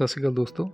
ਸਤਿ ਸ਼੍ਰੀ ਅਕਾਲ ਦੋਸਤੋ।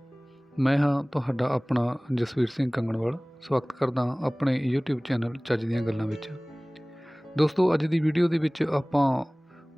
ਮੈਂ ਹਾਂ ਤੁਹਾਡਾ ਆਪਣਾ ਜਸਵੀਰ ਸਿੰਘ ਕੰਗਣਵਾਲ। ਸਵਾਗਤ ਕਰਦਾ ਆਪਣੇ YouTube ਚੈਨਲ ਚੱਜ ਦੀਆਂ ਗੱਲਾਂ ਵਿੱਚ। ਦੋਸਤੋ, ਅੱਜ ਦੀ ਵੀਡੀਓ ਦੇ ਵਿੱਚ ਆਪਾਂ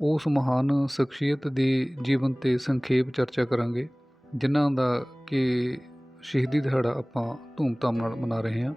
ਉਸ ਮਹਾਨ ਸ਼ਖਸੀਅਤ ਦੇ ਜੀਵਨ ਤੇ ਸੰਖੇਪ ਚਰਚਾ ਕਰਾਂਗੇ, ਜਿਨ੍ਹਾਂ ਦਾ ਕਿ ਸ਼ਹੀਦੀ ਦਿਹਾੜਾ ਆਪਾਂ ਧੂਮਧਾਮ ਨਾਲ ਮਨਾ ਰਹੇ ਹਾਂ।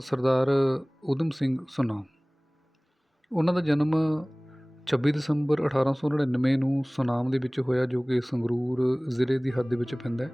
ਸਰਦਾਰ ਊਧਮ ਸਿੰਘ ਸੁਨਾ। ਉਹਨਾਂ ਦਾ ਜਨਮ 26 ਦਸੰਬਰ 1899 ਨੂੰ ਸੁਨਾਮ ਦੇ ਵਿੱਚ ਹੋਇਆ ਜੋ ਕਿ ਸੰਗਰੂਰ ਜ਼ਿਲ੍ਹੇ ਦੀ ਹੱਦ ਦੇ ਵਿੱਚ ਪੈਂਦਾ ਹੈ।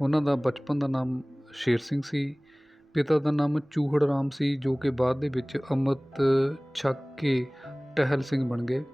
ਉਹਨਾਂ ਦਾ ਬਚਪਨ ਦਾ ਨਾਮ ਸ਼ੇਰ ਸਿੰਘ ਸੀ, ਪਿਤਾ ਦਾ ਨਾਮ ਚੂਹੜ ਰਾਮ ਸੀ, ਜੋ ਕਿ ਬਾਅਦ ਦੇ ਵਿੱਚ ਅੰਮ੍ਰਿਤ ਛੱਕ ਕੇ ਟਹਿਲ ਸਿੰਘ ਬਣ ਗਏ।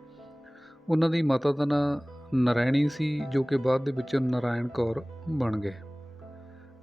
ਉਹਨਾਂ ਦੀ ਮਾਤਾ ਦਾ ਨਾਮ ਨਰਾਇਣੀ ਸੀ, ਜੋ ਕਿ ਬਾਅਦ ਦੇ ਵਿੱਚ ਨਰਾਇਣ ਕੌਰ ਬਣ ਗਏ।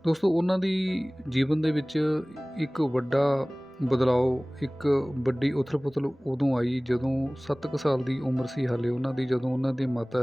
ਦੋਸਤੋ, ਉਹਨਾਂ ਦੀ ਜੀਵਨ ਦੇ ਵਿੱਚ ਇੱਕ ਵੱਡਾ ਬਦਲਾਓ ਇੱਕ ਵੱਡੀ ਉਥਲ-ਪੁਥਲ ਉਦੋਂ ਆਈ ਜਦੋਂ 7 ਕੁ ਸਾਲ ਦੀ ਉਮਰ ਸੀ ਹਾਲੇ ਉਹਨਾਂ ਦੀ, ਜਦੋਂ ਉਹਨਾਂ ਦੀ ਮਾਤਾ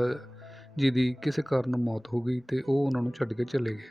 ਜੀ ਦੀ ਕਿਸੇ ਕਾਰਨ ਮੌਤ ਹੋ ਗਈ ਤੇ ਉਹ ਉਹਨਾਂ ਨੂੰ ਛੱਡ ਕੇ ਚਲੇ ਗਏ।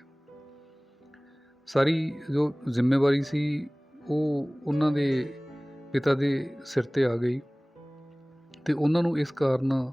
ਸਾਰੀ ਜੋ ਜ਼ਿੰਮੇਵਾਰੀ ਸੀ, ਉਹ ਉਹਨਾਂ ਦੇ ਪਿਤਾ ਦੇ ਸਿਰ ਤੇ ਆ ਗਈ ਤੇ ਉਹਨਾਂ ਨੂੰ ਇਸ ਕਾਰਨ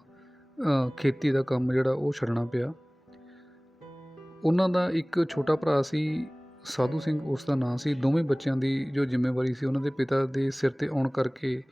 ਖੇਤੀ ਦਾ ਕੰਮ ਜਿਹੜਾ ਉਹ ਛੱਡਣਾ ਪਿਆ। ਉਹਨਾਂ ਦਾ ਇੱਕ ਛੋਟਾ ਭਰਾ ਸੀ ਸਾਧੂ ਸਿੰਘ ਉਸ ਦਾ ਨਾਂ ਸੀ। ਦੋਵੇਂ ਬੱਚਿਆਂ ਦੀ ਜੋ ਜ਼ਿੰਮੇਵਾਰੀ ਸੀ, ਉਹਨਾਂ ਦੇ ਪਿਤਾ ਦੇ ਸਿਰ ਤੇ ਆਉਣ ਕਰਕੇ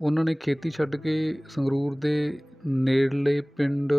ਉਹਨਾਂ ਨੇ ਖੇਤੀ ਛੱਡ ਕੇ ਸੰਗਰੂਰ ਦੇ ਨੇੜਲੇ ਪਿੰਡ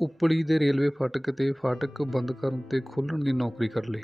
ਉਪਲੀ ਦੇ ਰੇਲਵੇ ਫਾਟਕ ਤੇ ਫਾਟਕ ਬੰਦ ਕਰਨ ਤੇ ਖੋਲ੍ਹਣ ਦੀ ਨੌਕਰੀ ਕਰ ਲਈ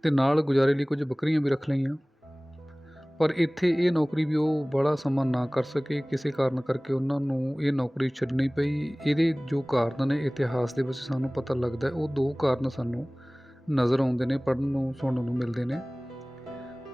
ਅਤੇ ਨਾਲ ਗੁਜ਼ਾਰੇ ਲਈ ਕੁਝ ਬੱਕਰੀਆਂ ਵੀ ਰੱਖ ਲਈਆਂ। ਪਰ ਇੱਥੇ ਇਹ ਨੌਕਰੀ ਵੀ ਉਹ ਬੜਾ ਸਮਾਂ ਨਾ ਕਰ ਸਕੇ। ਕਿਸੇ ਕਾਰਨ ਕਰਕੇ ਉਹਨਾਂ ਨੂੰ ਇਹ ਨੌਕਰੀ ਛੱਡਣੀ ਪਈ। ਇਹਦੇ ਜੋ ਕਾਰਨ ਨੇ ਇਤਿਹਾਸ ਦੇ ਵਿੱਚ ਸਾਨੂੰ ਪਤਾ ਲੱਗਦਾ ਉਹ ਦੋ ਕਾਰਨ ਸਾਨੂੰ ਨਜ਼ਰ ਆਉਂਦੇ ਨੇ, ਪੜ੍ਹਨ ਨੂੰ, ਸੁਣਨ ਨੂੰ ਮਿਲਦੇ ਨੇ।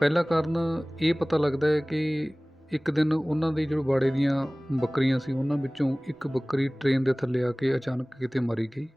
ਪਹਿਲਾ ਕਾਰਨ ਇਹ ਪਤਾ ਲੱਗਦਾ ਹੈ ਕਿ ਇੱਕ ਦਿਨ ਉਹਨਾਂ ਦੇ ਜੋ ਬਾੜੇ ਦੀਆਂ ਬੱਕਰੀਆਂ ਸੀ, ਉਹਨਾਂ ਵਿੱਚੋਂ ਇੱਕ ਬੱਕਰੀ ਟ੍ਰੇਨ ਦੇ ਥੱਲੇ ਆ ਕੇ ਅਚਾਨਕ ਕਿਤੇ ਮਰੀ ਗਈ।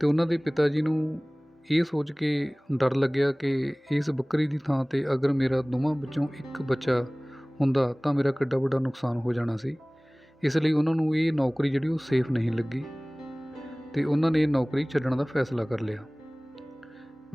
ਤੇ ਉਹਨਾਂ ਦੇ ਪਿਤਾ ਜੀ ਨੂੰ ਇਹ ਸੋਚ ਕੇ ਡਰ ਲੱਗਿਆ ਕਿ ਇਸ ਬੱਕਰੀ ਦੀ ਥਾਂ ਤੇ ਅਗਰ ਮੇਰਾ ਦੋਵਾਂ ਵਿੱਚੋਂ ਇੱਕ ਬੱਚਾ ਹੁੰਦਾ ਤਾਂ ਮੇਰਾ ਕਿੱਡਾ ਵੱਡਾ ਨੁਕਸਾਨ ਹੋ ਜਾਣਾ ਸੀ। ਇਸ ਲਈ ਉਹਨਾਂ ਨੂੰ ਇਹ ਨੌਕਰੀ ਜਿਹੜੀ ਉਹ ਸੇਫ ਨਹੀਂ ਲੱਗੀ। ਤੇ ਉਹਨਾਂ ਨੇ ਇਹ ਨੌਕਰੀ ਛੱਡਣ ਦਾ ਫੈਸਲਾ ਕਰ ਲਿਆ।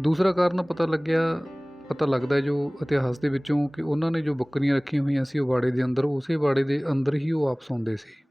ਦੂਸਰਾ ਕਾਰਨ ਪਤਾ ਲੱਗਿਆ, ਪਤਾ ਲੱਗਦਾ ਜੋ ਇਤਿਹਾਸ ਦੇ ਵਿੱਚੋਂ ਕਿ ਉਹਨਾਂ ਨੇ ਜੋ ਬੱਕਰੀਆਂ ਰੱਖੀਆਂ ਹੋਈਆਂ ਸੀ ਉਹ ਬਾੜੇ ਦੇ ਅੰਦਰ, ਉਸੇ ਬਾੜੇ ਦੇ ਅੰਦਰ ਹੀ ਉਹ ਆਪ ਸੌਂਦੇ ਸੀ।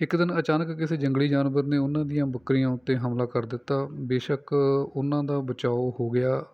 ਇੱਕ ਦਿਨ ਅਚਾਨਕ ਕਿਸੇ ਜੰਗਲੀ ਜਾਨਵਰ ਨੇ ਉਹਨਾਂ ਦੀਆਂ ਬੱਕਰੀਆਂ ਉੱਤੇ ਹਮਲਾ ਕਰ ਦਿੱਤਾ। ਬੇਸ਼ੱਕ ਉਹਨਾਂ ਦਾ ਬਚਾਓ ਹੋ ਗਿਆ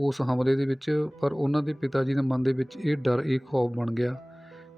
ਉਸ ਹਮਲੇ ਦੇ ਵਿੱਚ, ਪਰ ਉਹਨਾਂ ਦੇ ਪਿਤਾ ਜੀ ਦੇ ਮਨ ਦੇ ਵਿੱਚ ਇਹ ਡਰ, ਇਹ ਖੌਫ ਬਣ ਗਿਆ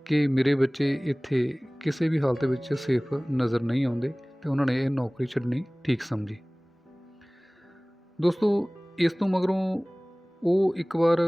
ਕਿ ਮੇਰੇ ਬੱਚੇ ਇੱਥੇ ਕਿਸੇ ਵੀ ਹਾਲਤ ਵਿੱਚ ਸੇਫ ਨਜ਼ਰ ਨਹੀਂ ਆਉਂਦੇ ਤੇ ਉਹਨਾਂ ਨੇ ਇਹ ਨੌਕਰੀ ਛੱਡਣੀ ਠੀਕ ਸਮਝੀ। ਦੋਸਤੋ, ਇਸ ਤੋਂ ਮਗਰੋਂ ਉਹ ਇੱਕ ਵਾਰ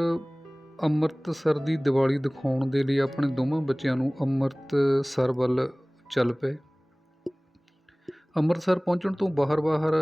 ਅੰਮ੍ਰਿਤਸਰ ਦੀ ਦੀਵਾਲੀ ਦਿਖਾਉਣ ਦੇ ਲਈ ਆਪਣੇ ਦੋਵਾਂ ਬੱਚਿਆਂ ਨੂੰ ਅੰਮ੍ਰਿਤਸਰ ਵੱਲ ਚੱਲ ਪਏ। ਅੰਮ੍ਰਿਤਸਰ ਪਹੁੰਚਣ ਤੋਂ ਬਾਹਰ-ਬਾਹਰ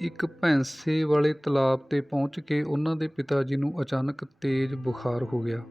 ਇੱਕ ਭੈਂਸੇ ਵਾਲੇ ਤਲਾਬ ਤੇ ਪਹੁੰਚ ਕੇ ਉਹਨਾਂ ਦੇ ਪਿਤਾ ਜੀ ਨੂੰ ਅਚਾਨਕ ਤੇਜ਼ ਬੁਖਾਰ ਹੋ ਗਿਆ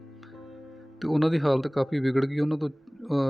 ਤੇ ਉਹਨਾਂ ਦੀ ਹਾਲਤ ਕਾਫੀ ਵਿਗੜ ਗਈ। ਉਹਨਾਂ ਤੋਂ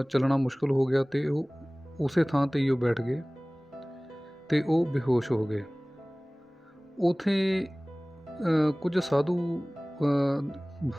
ਚੱਲਣਾ ਮੁਸ਼ਕਲ ਹੋ ਗਿਆ ਤੇ ਉਹ ਉਸੇ ਥਾਂ ਤੇ ਹੀ ਉਹ ਬੈਠ ਗਏ ਤੇ ਉਹ ਬੇਹੋਸ਼ ਹੋ ਗਏ। ਉਥੇ ਕੁਝ ਸਾਧੂ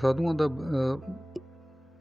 ਸਾਧੂਆਂ ਦਾ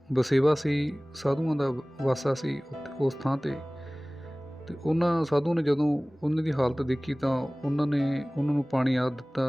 ਵਸੇਵਾ ਸੀ, ਸਾਧੂਆਂ ਦਾ ਵਾਸਾ ਸੀ ਉਸ ਥਾਂ ਤੇ। ਤੇ ਉਹਨਾਂ ਸਾਧੂ ਨੇ ਜਦੋਂ ਉਹਨਾਂ ਦੀ ਹਾਲਤ ਦੇਖੀ ਤਾਂ ਉਹਨਾਂ ਨੇ ਉਹਨਾਂ ਨੂੰ ਪਾਣੀ ਆ ਦਿੱਤਾ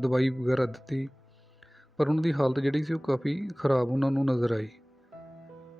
ਦਵਾਈ ਵਗੈਰਾ ਦਿੱਤੀ। ਪਰ ਉਹਨਾਂ ਦੀ ਹਾਲਤ ਜਿਹੜੀ ਸੀ ਉਹ ਕਾਫੀ ਖਰਾਬ ਉਹਨਾਂ ਨੂੰ ਨਜ਼ਰ ਆਈ।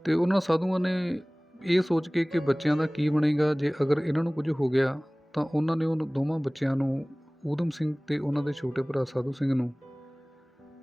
ਤੇ ਉਹਨਾਂ ਸਾਧੂਆਂ ਨੇ ਇਹ ਸੋਚ ਕੇ ਕਿ ਬੱਚਿਆਂ ਦਾ ਕੀ ਬਣੇਗਾ, ਜੇ ਅਗਰ ਇਹਨਾਂ ਨੂੰ ਕੁਝ ਹੋ ਗਿਆ ਤਾਂ ਉਹਨਾਂ ਨੇ ਉਹਨਾਂ ਦੋਵਾਂ ਬੱਚਿਆਂ ਨੂੰ ਊਧਮ ਸਿੰਘ ਤੇ ਉਹਨਾਂ ਦੇ ਛੋਟੇ ਭਰਾ ਸਾਧੂ ਸਿੰਘ ਨੂੰ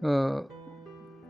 ਅ,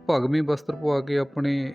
ਭਗਵੇਂ ਵਸਤਰ ਪਵਾ ਕੇ ਆਪਣੇ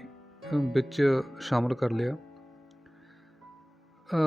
ਵਿੱਚ ਸ਼ਾਮਲ ਕਰ ਲਿਆ।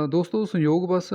ਦੋਸਤੋ ਸੰਯੋਗ ਬਸ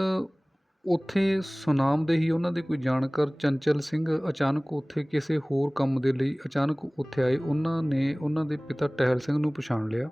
ਉੱਥੇ ਸੁਨਾਮ ਦੇ ਹੀ ਉਹਨਾਂ ਦੇ ਕੋਈ ਜਾਣਕਾਰ ਚੰਚਲ ਸਿੰਘ ਅਚਾਨਕ ਉੱਥੇ ਕਿਸੇ ਹੋਰ ਕੰਮ ਦੇ ਲਈ ਅਚਾਨਕ ਉੱਥੇ ਆਏ। ਉਹਨਾਂ ਨੇ ਉਹਨਾਂ ਦੇ ਪਿਤਾ ਟਹਿਲ ਸਿੰਘ ਨੂੰ ਪਛਾਣ ਲਿਆ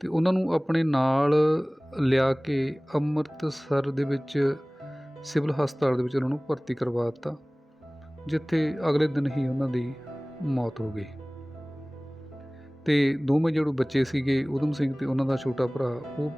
ਤੇ ਉਹਨਾਂ ਨੂੰ ਆਪਣੇ ਨਾਲ ਲਿਆ ਕੇ ਅੰਮ੍ਰਿਤਸਰ ਦੇ ਵਿੱਚ ਸਿਵਲ ਹਸਪਤਾਲ ਦੇ ਵਿੱਚ ਉਹਨਾਂ ਨੂੰ ਭਰਤੀ ਕਰਵਾ ਦਿੱਤਾ, ਜਿੱਥੇ ਅਗਲੇ ਦਿਨ ਹੀ ਉਹਨਾਂ ਦੀ ਮੌਤ ਹੋ ਗਈ। ਤੇ ਦੋਵੇਂ ਜਿਹੜੇ ਬੱਚੇ ਸੀਗੇ, ਊਧਮ ਸਿੰਘ ਤੇ ਉਹਨਾਂ ਦਾ ਛੋਟਾ ਭਰਾ, ਉਹ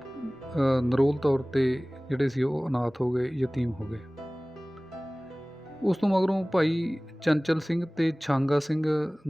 ਨਰੋਲ ਤੌਰ ਤੇ ਜਿਹੜੇ ਸੀ, ਉਹ ਅਨਾਥ ਹੋ ਗਏ, ਯਤੀਮ ਹੋ ਗਏ। ਉਸ ਤੋਂ ਮਗਰੋਂ ਭਾਈ ਚੰਚਲ ਸਿੰਘ ਤੇ ਛਾਂਗਾ ਸਿੰਘ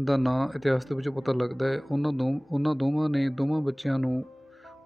ਦਾ ਨਾਂ ਇਤਿਹਾਸ ਦੇ ਵਿੱਚ ਪਤਾ ਲੱਗਦਾ ਹੈ। ਉਹਨਾਂ ਦੋ, ਉਹਨਾਂ ਦੋਵਾਂ ਨੇ, ਦੋਵਾਂ ਬੱਚਿਆਂ ਨੂੰ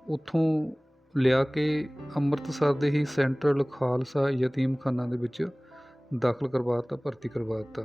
ਉੱਥੋਂ ਲਿਆ ਕੇ ਅੰਮ੍ਰਿਤਸਰ ਦੇ ਹੀ ਸੈਂਟਰਲ ਖਾਲਸਾ ਯਤੀਮਖਾਨਾ ਦੇ ਵਿੱਚ ਦਾਖਲ ਕਰਵਾ ਦਿੱਤਾ ਭਰਤੀ ਕਰਵਾ ਦਿੱਤਾ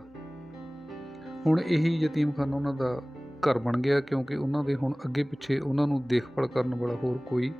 ਹੁਣ ਇਹੀ ਯਤੀਮਖਾਨਾ ਉਹਨਾਂ ਦਾ ਘਰ ਬਣ ਗਿਆ ਕਿਉਂਕਿ ਉਹਨਾਂ ਦੇ ਹੁਣ ਅੱਗੇ ਪਿੱਛੇ ਉਹਨਾਂ ਨੂੰ ਦੇਖਭਾਲ ਕਰਨ ਵਾਲਾ ਹੋਰ ਕੋਈ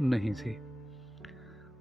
ਨਹੀਂ ਸੀ।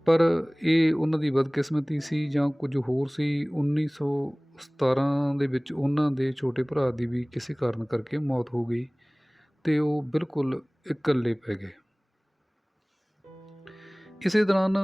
ਪਰ ਇਹ ਉਹਨਾਂ ਦੀ ਬਦਕਿਸਮਤੀ ਸੀ ਜਾਂ ਕੁਝ ਹੋਰ ਸੀ 1917 ਦੇ ਵਿੱਚ ਉਹਨਾਂ ਦੇ ਛੋਟੇ ਭਰਾ ਦੀ ਵੀ ਕਿਸੇ ਕਾਰਨ ਕਰਕੇ ਮੌਤ ਹੋ ਗਈ ਤੇ ਉਹ ਬਿਲਕੁਲ ਇਕੱਲੇ ਪੈ ਗਏ। ਇਸੇ ਦੌਰਾਨ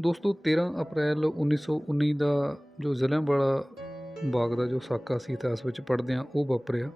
ਦੋਸਤੋ 13 ਅਪ੍ਰੈਲ 1919 ਦਾ ਜੋ ਜਲਿਆਂਵਾਲਾ ਬਾਗ ਦਾ ਜੋ ਸਾਕਾ ਸੀ ਇਤਿਹਾਸ ਵਿੱਚ ਪੜ੍ਹਦੇ ਹਾਂ ਉਹ ਵਾਪਰਿਆ।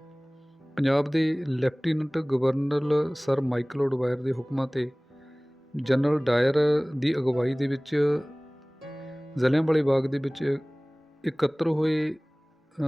ਪੰਜਾਬ ਦੇ lieutenant governor sir Michael O'Dwyer ਦੇ ਹੁਕਮਾਂ ਤੇ ਜਨਰਲ ਡਾਇਰ ਦੀ ਅਗਵਾਈ ਦੇ ਵਿੱਚ ਜਲਿਆਂਵਾਲੇ ਬਾਗ ਦੇ ਵਿੱਚ ਇਕੱਤਰ ਹੋਏ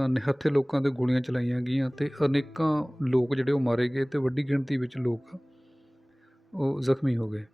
ਨਿਹੱਥੇ ਲੋਕਾਂ ਤੇ ਗੋਲੀਆਂ ਚਲਾਈਆਂ ਗਈਆਂ ਤੇ ਅਨੇਕਾਂ ਲੋਕ ਜਿਹੜੇ ਉਹ ਮਾਰੇ ਗਏ ਤੇ ਵੱਡੀ ਗਿਣਤੀ ਵਿੱਚ ਲੋਕ ਉਹ ਜ਼ਖਮੀ ਹੋ ਗਏ।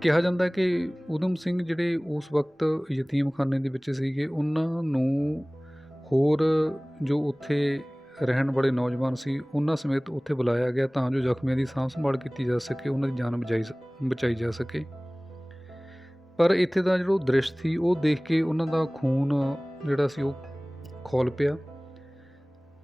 ਕਿਹਾ ਜਾਂਦਾ ਕਿ ਊਧਮ ਸਿੰਘ ਜਿਹੜੇ ਉਸ ਵਕਤ ਯਤੀਮਖਾਨੇ ਦੇ ਵਿੱਚ ਸੀਗੇ, ਉਹਨਾਂ ਨੂੰ ਹੋਰ ਜੋ ਉੱਥੇ ਰਹਿਣ ਵਾਲੇ ਨੌਜਵਾਨ ਸੀ, ਉਹਨਾਂ ਸਮੇਤ ਉੱਥੇ ਬੁਲਾਇਆ ਗਿਆ ਤਾਂ ਜੋ ਜ਼ਖਮੀਆਂ ਦੀ ਸਾਂਭ ਸੰਭਾਲ ਕੀਤੀ ਜਾ ਸਕੇ, ਉਹਨਾਂ ਦੀ ਜਾਨ ਬਚਾਈ ਸ- ਬਚਾਈ ਜਾ ਸਕੇ। ਪਰ ਇੱਥੇ ਦਾ ਜਿਹੜਾ ਦ੍ਰਿਸ਼ ਸੀ, ਉਹ ਦੇਖ ਕੇ ਉਹਨਾਂ ਦਾ ਖੂਨ ਜਿਹੜਾ ਸੀ, ਉਹ ਖੌਲ ਪਿਆ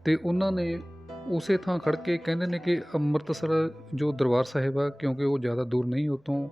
ਤੇ ਉਹਨਾਂ ਨੇ ਉਸੇ ਥਾਂ ਖੜ ਕੇ ਕਹਿੰਦੇ ਨੇ ਕਿ ਅੰਮ੍ਰਿਤਸਰ ਜੋ ਦਰਬਾਰ ਸਾਹਿਬ ਆ, ਕਿਉਂਕਿ ਉਹ ਜ਼ਿਆਦਾ ਦੂਰ ਨਹੀਂ ਉਤੋਂ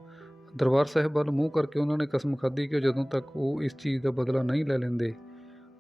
ਦਰਬਾਰ ਸਾਹਿਬ ਵੱਲ ਮੂੰਹ ਕਰਕੇ ਉਹਨਾਂ ਨੇ ਕਸਮ ਖਾਧੀ ਕਿ ਜਦੋਂ ਤੱਕ ਉਹ ਇਸ ਚੀਜ਼ ਦਾ ਬਦਲਾ ਨਹੀਂ ਲੈ ਲੈਂਦੇ,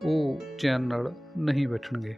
ਉਹ ਚੈਨ ਨਾਲ ਨਹੀਂ ਬੈਠਣਗੇ।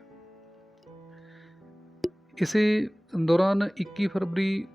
ਇਸੇ ਦੌਰਾਨ 21 ਫਰਵਰੀ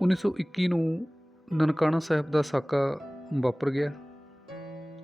1921 ਨੂੰ ਨਨਕਾਣਾ ਸਾਹਿਬ ਦਾ ਸਾਕਾ ਵਾਪਰ ਗਿਆ,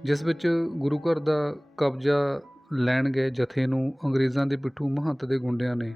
ਜਿਸ ਵਿੱਚ ਗੁਰੂ ਘਰ ਦਾ ਕਬਜ਼ਾ ਲੈਣ ਗਏ ਜਥੇ ਨੂੰ ਅੰਗਰੇਜ਼ਾਂ ਦੇ ਪਿੱਠੂ ਮਹੰਤ ਦੇ ਗੁੰਡਿਆਂ ਨੇ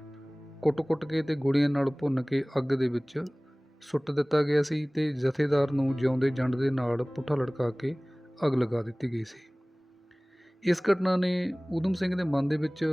ਕੁੱਟ-ਕੁੱਟ ਕੇ ਤੇ ਗੋਲੀਆਂ ਨਾਲ ਭੁੰਨ ਕੇ ਅੱਗ ਦੇ ਵਿੱਚ ਸੁੱਟ ਦਿੱਤਾ ਗਿਆ ਸੀ ਤੇ ਜਥੇਦਾਰ ਨੂੰ ਜਿਉਂਦੇ ਜੰਡ ਦੇ ਨਾਲ ਪੁੱਠਾ ਲੜਕਾ ਕੇ ਅੱਗ ਲਗਾ ਦਿੱਤੀ ਗਈ ਸੀ। ਇਸ ਘਟਨਾ ਨੇ ਊਧਮ ਸਿੰਘ ਦੇ ਮਨ ਦੇ ਵਿੱਚ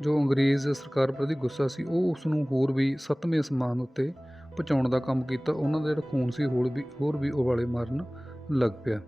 ਜੋ ਅੰਗਰੇਜ਼ ਸਰਕਾਰ ਪ੍ਰਤੀ ਗੁੱਸਾ ਸੀ, ਉਹ ਉਸ ਨੂੰ ਹੋਰ ਵੀ ਸੱਤਵੇਂ ਅਸਮਾਨ ਉੱਤੇ ਪਹੁੰਚਾਉਣ ਦਾ ਕੰਮ ਕੀਤਾ। ਉਹਨਾਂ ਦਾ ਜਿਹੜਾ ਖੂਨ ਸੀ, ਹੋਰ ਵੀ ਹੋਰ ਵੀ ਉਬਾਲੇ ਮਾਰਨ ਲੱਗ ਪਿਆ।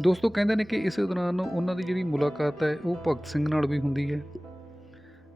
ਦੋਸਤੋ, ਕਹਿੰਦੇ ਨੇ ਕਿ ਇਸੇ ਦੌਰਾਨ ਉਹਨਾਂ ਦੀ ਜਿਹੜੀ ਮੁਲਾਕਾਤ ਹੈ, ਉਹ ਭਗਤ ਸਿੰਘ ਨਾਲ ਵੀ ਹੁੰਦੀ ਹੈ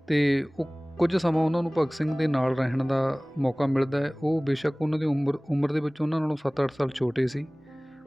ਤੇ ਉਹ ਕੁਝ ਸਮਾਂ ਉਹਨਾਂ ਨੂੰ ਭਗਤ ਸਿੰਘ ਦੇ ਨਾਲ ਰਹਿਣ ਦਾ ਮੌਕਾ ਮਿਲਦਾ ਹੈ। ਉਹ ਬੇਸ਼ੱਕ ਉਹਨਾਂ ਦੀ ਉਮਰ ਉਮਰ ਦੇ ਵਿੱਚ ਉਹਨਾਂ ਨਾਲੋਂ 7-8 ਸਾਲ ਛੋਟੇ ਸੀ।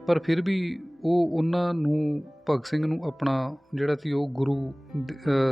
ਪਰ ਫਿਰ ਵੀ ਉਹ ਉਹਨਾਂ ਨੂੰ, ਭਗਤ ਸਿੰਘ ਨੂੰ ਆਪਣਾ ਜਿਹੜਾ ਸੀ ਉਹ ਗੁਰੂ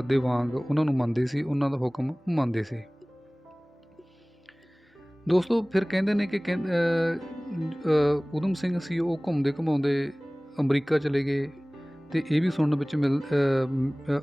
ਦੇ ਵਾਂਗ ਉਹਨਾਂ ਨੂੰ ਮੰਨਦੇ ਸੀ, ਉਹਨਾਂ ਦਾ ਹੁਕਮ ਮੰਨਦੇ ਸੀ। ਦੋਸਤੋ, ਫਿਰ ਕਹਿੰਦੇ ਨੇ ਕਿ ਕਹਿੰ- ਸਿੰਘ ਸੀ, ਉਹ ਘੁੰਮਦੇ ਘੁਮਾਉਂਦੇ ਅਮਰੀਕਾ ਚਲੇ ਗਏ ਤੇ ਇਹ ਵੀ ਸੁਣਨ ਵਿੱਚ ਮਿਲ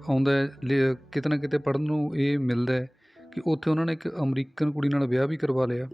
ਆਉਂਦਾ ਲੇ- ਕਿਤੇ ਨਾ ਕਿਤੇ ਪੜ੍ਹਨ ਨੂੰ ਇਹ ਮਿਲਦਾ ਹੈ। ਕਿ ਉੱਥੇ ਉਹਨਾਂ ਨੇ ਇੱਕ ਅਮਰੀਕਨ ਕੁੜੀ ਨਾਲ ਵਿਆਹ ਵੀ ਕਰਵਾ ਲਿਆ।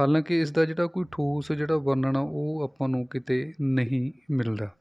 ਹਾਲਾਂਕਿ ਇਸ ਦਾ ਜਿਹੜਾ ਕੋਈ ਠੋਸ ਜਿਹੜਾ ਵਰਣਨ ਆ, ਉਹ ਆਪਾਂ ਨੂੰ ਕਿਤੇ ਨਹੀਂ ਮਿਲਦਾ।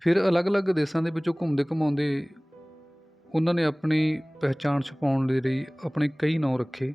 ਫਿਰ ਅਲੱਗ-ਅਲੱਗ ਦੇਸ਼ਾਂ ਦੇ ਵਿੱਚੋਂ ਘੁੰਮਦੇ ਘੁਮਾਉਂਦੇ ਉਹਨਾਂ ਨੇ ਆਪਣੀ ਪਹਿਚਾਣ ਛੁਪਾਉਣ ਦੇ ਲਈ ਆਪਣੇ ਕਈ ਨਾਂ ਰੱਖੇ।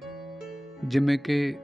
ਜਿਵੇਂ ਕਿ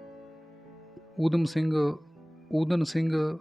ਊਧਮ ਸਿੰਘ ਊਦਨ ਸਿੰਘ,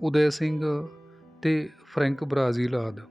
ਉਦੈ ਸਿੰਘ ਤੇ ਫਰੈਂਕ ਬ੍ਰਾਜ਼ੀਲ ਆਦਿ।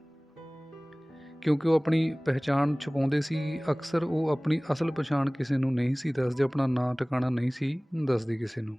ਕਿਉਂਕਿ ਉਹ ਆਪਣੀ ਪਹਿਚਾਣ ਛੁਪਾਉਂਦੇ ਸੀ, ਅਕਸਰ ਉਹ ਆਪਣੀ ਅਸਲ ਪਛਾਣ ਕਿਸੇ ਨੂੰ ਨਹੀਂ ਸੀ ਦੱਸਦੇ, ਆਪਣਾ ਨਾਂ ਟਿਕਾਣਾ ਨਹੀਂ ਸੀ ਦੱਸਦੇ ਕਿਸੇ ਨੂੰ।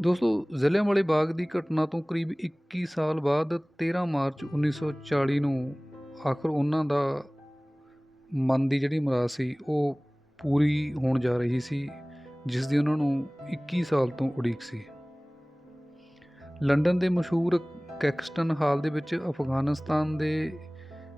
ਦੋਸਤੋ, ਜ਼ਿਲ੍ਹਿਆਂਵਾਲੇ ਬਾਗ ਦੀ ਘਟਨਾ ਤੋਂ ਕਰੀਬ 21 ਸਾਲ ਬਾਅਦ 13 ਮਾਰਚ 1940 ਨੂੰ ਆਖਰ ਉਹਨਾਂ ਦਾ ਮਨ ਦੀ ਜਿਹੜੀ ਮੁਰਾਦ ਸੀ, ਉਹ ਪੂਰੀ ਹੋਣ ਜਾ ਰਹੀ ਸੀ, ਜਿਸ ਦੀ ਉਹਨਾਂ ਨੂੰ 21 ਸਾਲ ਤੋਂ ਉਡੀਕ ਸੀ। ਲੰਡਨ ਦੇ ਮਸ਼ਹੂਰ ਕੈਕਸਟਨ ਹਾਲ ਦੇ ਵਿੱਚ ਅਫਗਾਨਿਸਤਾਨ ਦੇ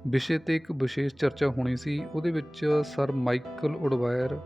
ਵਿਸ਼ੇ ਤੇ ਇੱਕ ਵਿਸ਼ੇਸ਼ ਚਰਚਾ ਹੋਣੀ ਸੀ। ਉਹਦੇ ਵਿੱਚ ਸਰ ਮਾਈਕਲ ਉਡਵਾਇਰ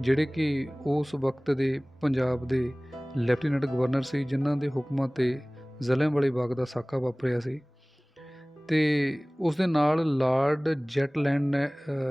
ਜਿਹੜੇ ਕਿ ਉਸ ਵਕਤ ਦੇ ਪੰਜਾਬ ਦੇ ਲੈਫਟੀਨੈਂਟ ਗਵਰਨਰ ਸੀ, ਜਿਨ੍ਹਾਂ ਦੇ ਹੁਕਮਾਂ ਤੇ ਜ਼ਲਿਆਂਵਾਲੇ ਬਾਗ ਦਾ ਸਾਕਾ ਵਾਪਰਿਆ ਸੀ। ਤੇ ਉਸ ਦੇ ਨਾਲ ਲਾਰਡ ਜੈਟਲੈਂਡ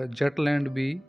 ਜੈਟਲੈਂਡ ਵੀ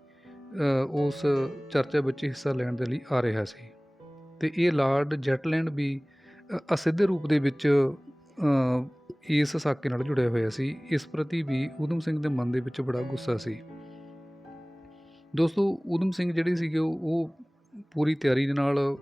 ਉਸ ਚਰਚਾ ਵਿੱਚ ਹਿੱਸਾ ਲੈਣ ਦੇ ਲਈ ਆ ਰਿਹਾ ਸੀ। ਤੇ ਇਹ ਲਾਰਡ ਜੈਟਲੈਂਡ ਵੀ ਅਸਿੱਧੇ ਰੂਪ ਦੇ ਵਿੱਚ ਇਸ ਸਾਕੇ ਨਾਲ ਜੁੜਿਆ ਹੋਇਆ ਸੀ। ਇਸ ਪ੍ਰਤੀ ਵੀ ਊਧਮ ਸਿੰਘ ਦੇ ਮਨ ਦੇ ਵਿੱਚ ਬੜਾ ਗੁੱਸਾ ਸੀ। ਦੋਸਤੋ, ਊਧਮ ਸਿੰਘ ਜਿਹੜੇ ਸੀਗੇ, ਉਹ ਪੂਰੀ ਤਿਆਰੀ ਦੇ ਨਾਲ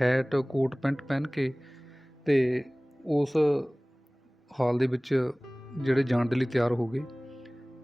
ਹੈਟ ਕੋਟ, ਪੈਂਟ ਪਹਿਨ ਕੇ ਤੇ ਉਸ ਹਾਲ ਦੇ ਵਿੱਚ ਜਿਹੜੇ ਜਾਣ ਦੇ ਲਈ ਤਿਆਰ ਹੋ ਗਏ।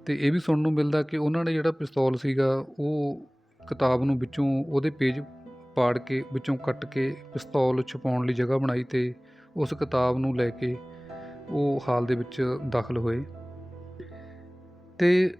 ਤੇ ਇਹ ਵੀ ਸੁਣਨ ਨੂੰ ਮਿਲਦਾ ਕਿ ਉਹਨਾਂ ਨੇ ਜਿਹੜਾ ਪਿਸਤੌਲ ਸੀਗਾ, ਉਹ ਕਿਤਾਬ ਨੂੰ ਵਿੱਚੋਂ ਉਹਦੇ ਪੇਜ ਪਾੜ ਕੇ, ਵਿੱਚੋਂ ਕੱਟ ਕੇ ਪਿਸਤੌਲ ਛੁਪਾਉਣ ਲਈ ਜਗ੍ਹਾ ਬਣਾਈ ਤੇ ਉਸ ਕਿਤਾਬ ਨੂੰ ਲੈ ਕੇ ਉਹ ਹਾਲ ਦੇ ਵਿੱਚ ਦਾਖਲ ਹੋਏ। ਤੇ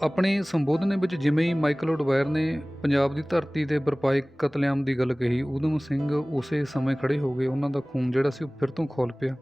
ਆਪਣੇ ਸੰਬੋਧਨ ਵਿੱਚ ਜਿਵੇਂ ਹੀ ਮਾਈਕਲ ਓਡਵਾਇਰ ਨੇ ਪੰਜਾਬ ਦੀ ਧਰਤੀ ਤੇ ਬਰਪਾਏ ਕਤਲੇਆਮ ਦੀ ਗੱਲ ਕਹੀ, ਊਧਮ ਸਿੰਘ ਉਸੇ ਸਮੇਂ ਖੜੇ ਹੋ ਗਏ। ਉਹਨਾਂ ਦਾ ਖੂਨ ਜਿਹੜਾ ਸੀ ਉਹ ਫਿਰ ਤੋਂ ਖੌਲ ਪਿਆ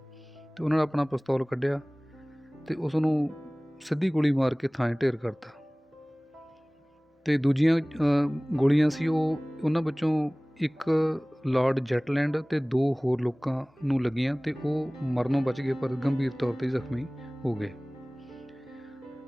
ਤੇ ਉਹਨਾਂ ਨੇ ਆਪਣਾ ਪਿਸਤੌਲ ਕੱਢਿਆ ਤੇ ਉਸ ਨੂੰ ਸਿੱਧੀ ਗੋਲੀ ਮਾਰ ਕੇ ਥਾਂ ਢੇਰ ਕਰਤਾ। ਤੇ ਦੂਜੀਆਂ ਗੋਲੀਆਂ ਸੀ ਉਹ, ਉਹਨਾਂ ਵਿੱਚੋਂ ਇੱਕ ਲਾਰਡ ਜੈਟਲੈਂਡ ਤੇ ਦੋ ਹੋਰ ਲੋਕਾਂ ਨੂੰ ਲੱਗੀਆਂ ਤੇ ਉਹ ਮਰਨੋਂ ਬਚ ਗਏ ਪਰ ਗੰਭੀਰ ਤੌਰ ਤੇ ਜ਼ਖਮੀ ਹੋ ਗਏ।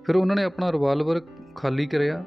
ਫਿਰ ਉਹਨਾਂ ਨੇ ਆਪਣਾ ਰਿਵਾਲਵਰ ਖਾਲੀ ਕਰਿਆ।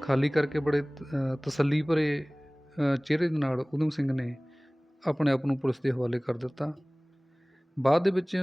ਖਾਲੀ ਕਰਕੇ ਬੜੇ ਤਸੱਲੀ ਭਰੇ ਚਿਹਰੇ ਦੇ ਨਾਲ ਉਦਮ ਸਿੰਘ ਨੇ ਆਪਣੇ ਆਪ ਨੂੰ ਪੁਲਿਸ ਦੇ ਹਵਾਲੇ ਕਰ ਦਿੱਤਾ। ਬਾਅਦ ਦੇ ਵਿੱਚ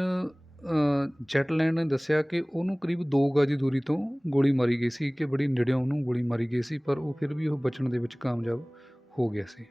ਜੈਟਲੈਂਡ ਨੇ ਦੱਸਿਆ ਕਿ ਉਹਨੂੰ ਕਰੀਬ 2 ਗਜ਼ ਦੀ ਦੂਰੀ ਤੋਂ ਗੋਲੀ ਮਾਰੀ ਗਈ ਸੀ ਕਿ ਬੜੀ ਨੇੜਿਓਂ ਉਹਨੂੰ ਗੋਲੀ ਮਾਰੀ ਗਈ ਸੀ, ਪਰ ਉਹ ਫਿਰ ਵੀ ਉਹ ਬਚਣ ਦੇ ਵਿੱਚ ਕਾਮਯਾਬ ਹੋ ਗਿਆ ਸੀ।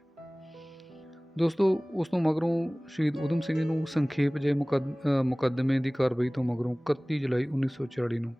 ਦੋਸਤੋ ਉਸ ਤੋਂ ਮਗਰੋਂ ਸ਼ਹੀਦ ਊਧਮ ਸਿੰਘ ਨੂੰ ਸੰਖੇਪ ਜੇ ਮੁਕੱਦ- ਮੁਕੱਦਮੇ ਦੀ ਕਾਰਵਾਈ ਤੋਂ ਮਗਰੋਂ 31 ਜੁਲਾਈ 1940 ਨੂੰ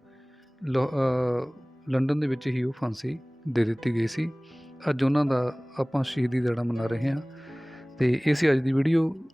ਲਾ- ਲੰਡਨ ਦੇ ਵਿੱਚ ਹੀ ਉਹ ਫਾਂਸੀ ਦੇ ਦਿੱਤੀ ਗਈ ਸੀ। ਅੱਜ ਉਹਨਾਂ ਦਾ ਆਪਾਂ ਸ਼ਹੀਦੀ ਦਿਹਾੜਾ ਮਨਾ ਰਹੇ ਹਾਂ। ਤੇ ਇਹ ਸੀ ਅੱਜ ਦੀ ਵੀਡੀਓ।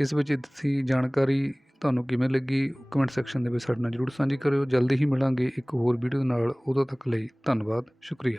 ਇਸ ਵਿੱਚ ਦਿੱਤੀ ਜਾਣਕਾਰੀ ਤੁਹਾਨੂੰ ਕਿਵੇਂ ਲੱਗੀ ਕਮੈਂਟ ਸੈਕਸ਼ਨ ਦੇ ਵਿੱਚ ਸਾਡੇ ਨਾਲ ਜਰੂਰ ਸਾਂਝੀ ਕਰਿਓ। ਜਲਦੀ ਹੀ ਮਿਲਾਂਗੇ ਇੱਕ ਹੋਰ ਵੀਡੀਓ ਨਾਲ। ਉਦੋਂ ਤੱਕ ਲਈ ਧੰਨਵਾਦ। ਸ਼ੁਕਰੀਆ।